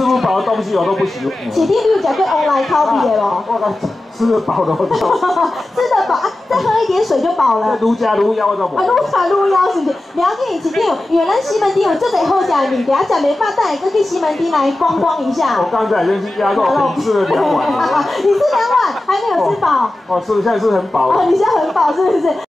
吃不饱的东西我都不喜欢。起定有讲过 online 烤比的咯。我讲吃得饱的我都。吃得饱啊，再喝一点水就饱了。愈家愈腰我都无。啊，愈加愈腰是不是？了解起定，因为来西门町有这么好食的物件，食没饱，带下再去西门町来逛逛一下。我刚才已经去鸭肉饼吃了两碗。你吃两碗还没有吃饱？哦吃现在是很饱。哦，你现在很饱是不是？